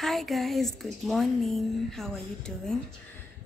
Hi guys, good morning. How are you doing?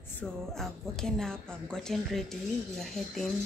So I've woken up, I've gotten ready. We are heading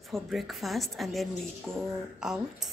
for breakfast and then we go out.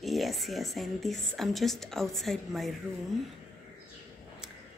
Yes, yes, and this I'm just outside my room.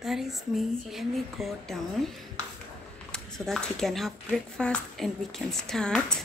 That is me. So let me go down so that we can have breakfast and we can start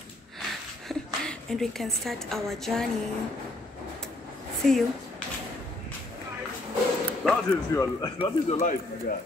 and we can start our journey. See you. That is your that is your life, my guy.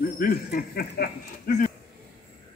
This, this, this is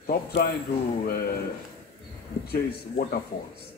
stop trying to uh, chase waterfalls.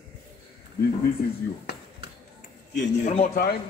This, this is you. One more time.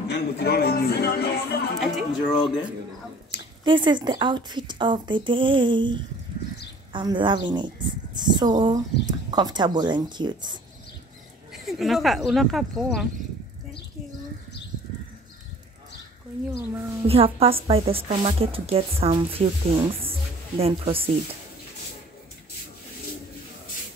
This is the outfit of the day. I'm loving it. It's so comfortable and cute. Unakaa unakaa poa. Thank you. We have passed by the supermarket to get some few things, then proceed.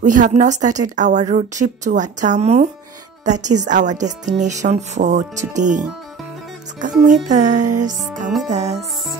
We have now started our road trip to Watamu. That is our destination for today. So come with us. Come with us.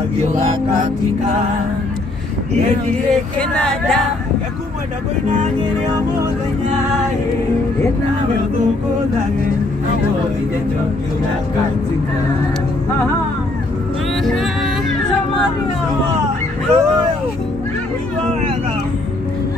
wavyola katika yendire kenada yakumwenda koinanyere amothenyae nawe uthukuthage agoithetwavyola katika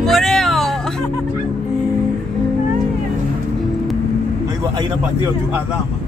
Mureo. Aigua aina patio tu adhama.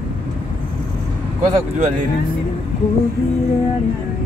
Kwanza kujua lini?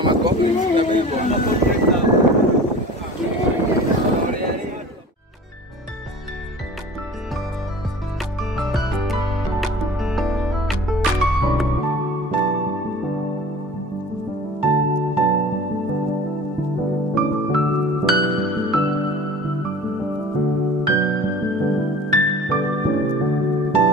嗯。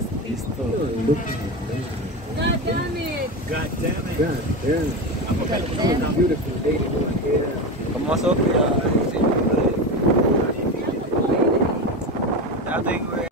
Tulisoma. Rambuko soko kama soko ya I think we're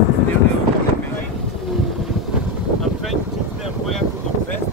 I'm trying to teach them where to invest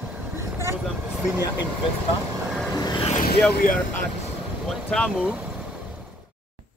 because I'm a senior investor. And here we are at Watamu.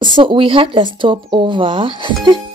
So we had a stopover,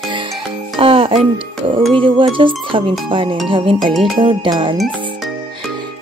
uh, and uh, we were just having fun and having a little dance.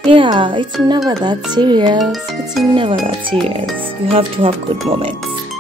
Yeah, it's never that serious. It's never that serious. You have to have good moments.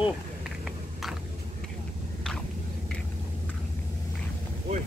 Oh. Oi.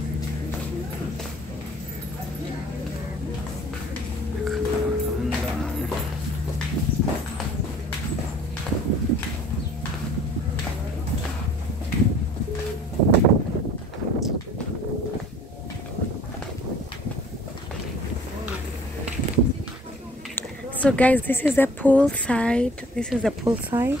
So guys, this is the pool side. This is the pool side.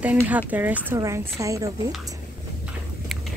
Then we have the restaurant side of it.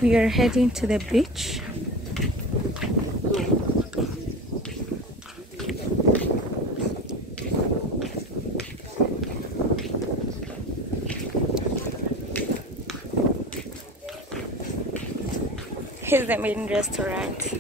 We are heading to the beach. Here's the main restaurant.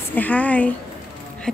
Say hi.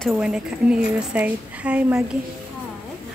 Hata uonekani hiyo side. Hi Maggie.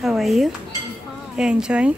How are you? You enjoying?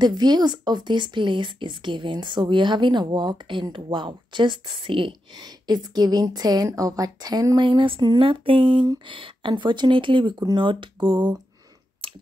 the views of this place is given so we are having a walk and wow just see. It's giving 10 over 10 minus nothing. Unfortunately we could not go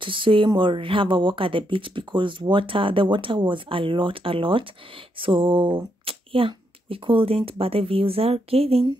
to swim or have a walk at the beach because water the water was a lot a lot. So yeah we couldn't but the views are giving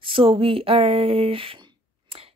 so we are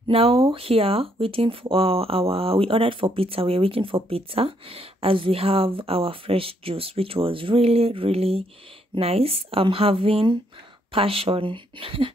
now here waiting for uh, our we ordered for pizza. We are waiting for pizza as we have our fresh juice which was really really nice. I'm having passion.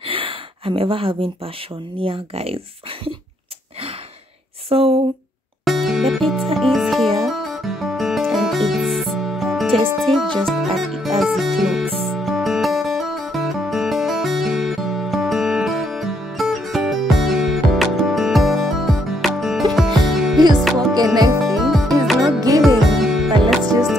I'm ever having passion. Yeah guys. So the pizza is here and it's tasty just as it looks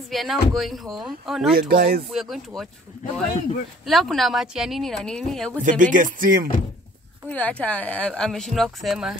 guys, we are now going home. Oh, not We are home. guys- We are going to watch football. Leo kuna match ya nini na nini? Hebu The biggest team. Huyu hata ah, ameshindwa kusema.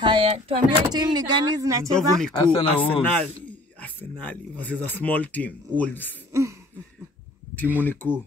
Haya, tuambie timu ni gani zinacheza? ni. Arsenal Arsenal. Versus a small team, Wolves. Timu ni kuu.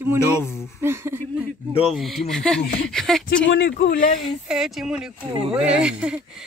Ndovu. Ndovu, timu ni kuu. timu ni kuu Levis. timu ni kuu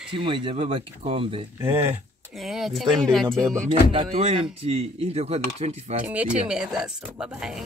timu haijabeba kikombe Eh, Eh, This timu time ndio ina inabeba. miaka 20 hii itakuwa the 21st timu yetu year. imeweza so bye bye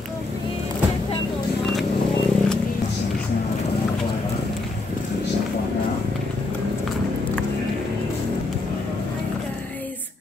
Hi guys,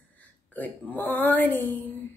good morning.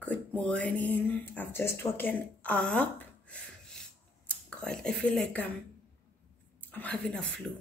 Good morning. I've just woken up. God, I feel like I'm I'm having a flu.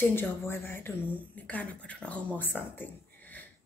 Change of weather, I don't know. Ni kana napatwa na homa or something.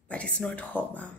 But it's not homa. Um,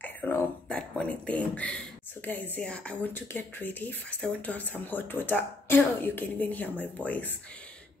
I don't know that morning thing. So guys, yeah, I want to get ready. First, I want to have some hot water. you can even hear my voice,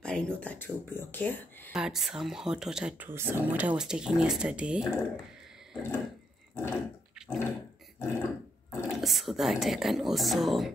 but I know that will be okay. Add some hot water to some water I was taking yesterday, so that I can also.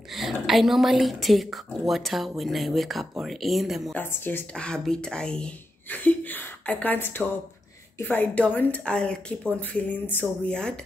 I normally take water when I wake up or in the morning. That's just a habit I I can't stop. If I don't, I'll keep on feeling so weird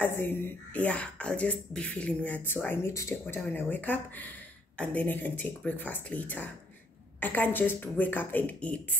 as in yeah i'll just be feeling weird so i need to take water when i wake up and then i can take breakfast later i can't just wake up and eat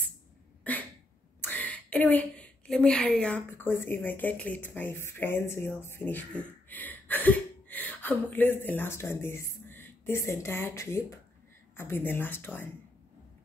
anyway let me hurry up because if i get late my friends will finish me i'm always the last one. This this entire trip i've been the last one.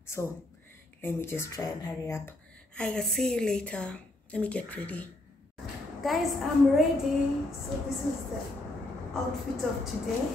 So let me just try and hurry up. I'll see you later. Let me get ready. Guys i'm ready. So this is the outfit of today.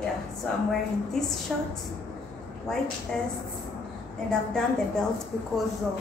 Yeah so i'm wearing this shirt white vest and i've done the belt because of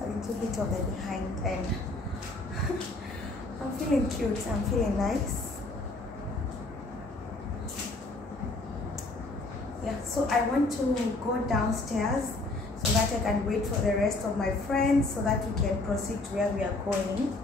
a little bit of the behind and i'm feeling cute i'm feeling nice yeah so i want to go downstairs so that I can wait for the rest of my friends so that we can proceed to where we are going.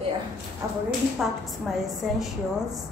Yeah, I've already packed my essentials.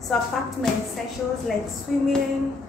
So I've packed my essentials like swimming,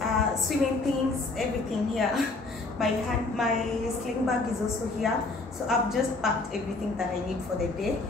uh, swimming things, everything here. My hand, my sling bag is also here. So I've just packed everything that I need for the day,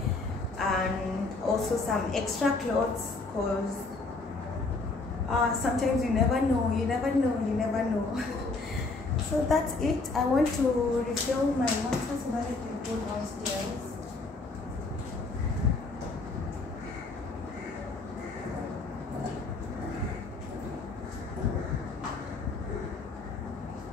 and also some extra clothes because uh, sometimes you never know, you never know, you never know. so that's it. I want to refill my water so that I can go downstairs.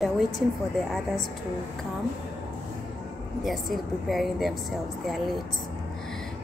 They're waiting for the others to come. They are still preparing themselves. They are late.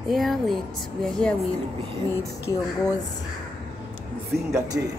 They are late. We are here with, with Kiongozi Vingate.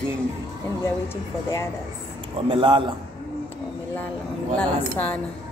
Ving. and we are waiting for the others. Wamelala. Wamelala, wamelala sana.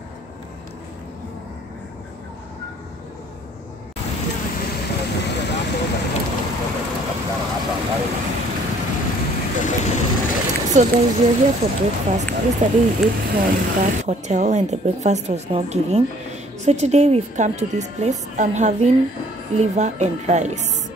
So guys, we are here for breakfast. Yesterday we ate from that hotel and the breakfast was not giving. So today we've come to this place. I'm having liver and rice.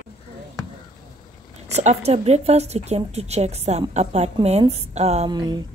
So after breakfast, we came to check some apartments um,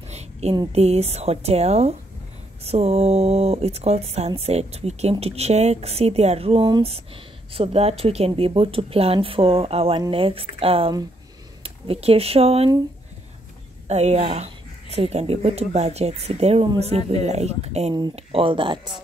in this hotel. So it's called Sunset. We came to check, see their rooms, so that we can be able to plan for our next um, vacation. Uh, yeah, so we can be able to budget, see their rooms if we like, and all that.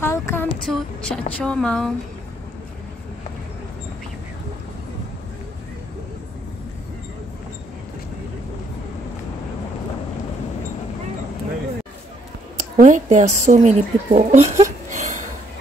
Welcome to Char Choma. Wait, there are so many people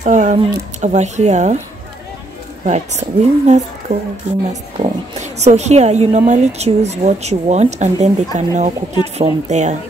um, over here, but we must go. We must go. So here, you normally choose what you want, and then they can now cook it from there.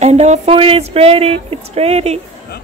And our food is ready. It's ready.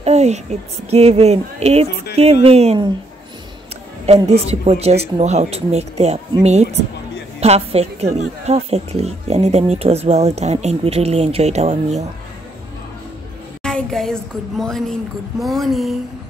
Oh, it's giving. It's giving. and these people just know how to make their meat perfectly perfectly yani the meat was well done and we really enjoyed our meal guys. Good morning good morning.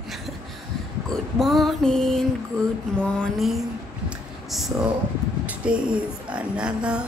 Good morning good morning. So today is another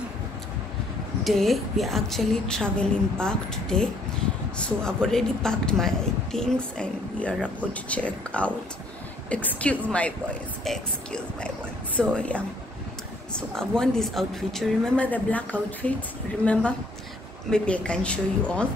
day. We are actually traveling back today. So i've already packed my things and we are about to check out. Excuse my voice excuse my voice. So yeah. So i want this outfit. You remember the black outfit? Remember? Maybe i can show you all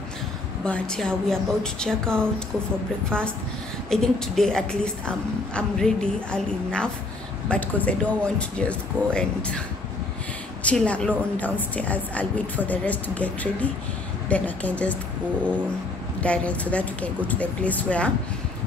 but yeah we are about to check out go for breakfast. I think today at least i'm i'm ready early enough but because i don't want to just go and chill alone downstairs. I'll wait for the rest to get ready. Then i can just go direct so that we can go to the place where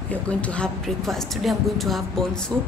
we are going to have breakfast. Today i'm going to have bone soup.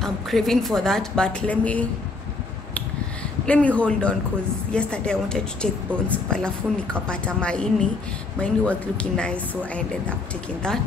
I'm craving for that but let me let me hold on because yesterday i wanted to take bone soup alafu nikapata maini. Maini was looking nice so i ended up taking that.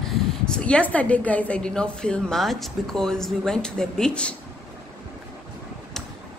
So yesterday guys i did not feel much because we went to the beach.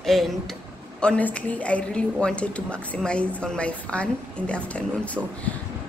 And honestly i really wanted to maximize on my fun in the afternoon. So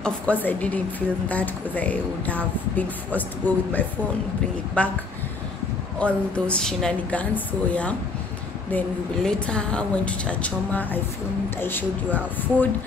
of course i didn't film that because i would have been forced to go with my phone bring it back all those shenanigans. So yeah then we later went to Char Choma i filmed i showed you our food.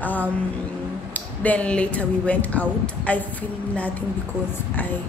Um then later we went out. I feel nothing because i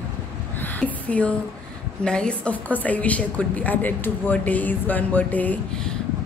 I feel nice. Of course i wish i could be added two more days one more day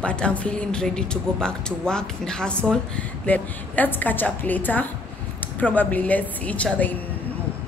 but i'm feeling ready to go back to work and hustle. Then let's catch up later. Probably let's see each other in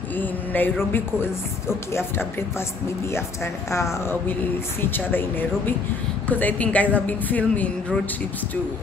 in nairobi because okay after breakfast maybe after uh we'll see each other in nairobi because i think guys have been filming road trips to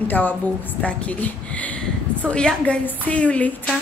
Ntawabo, Staki. So yeah, guys, see you later.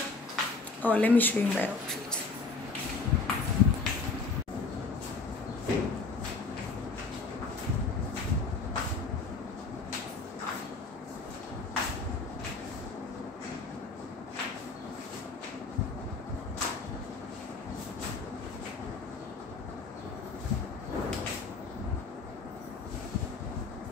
Oh, let me show you my outfit.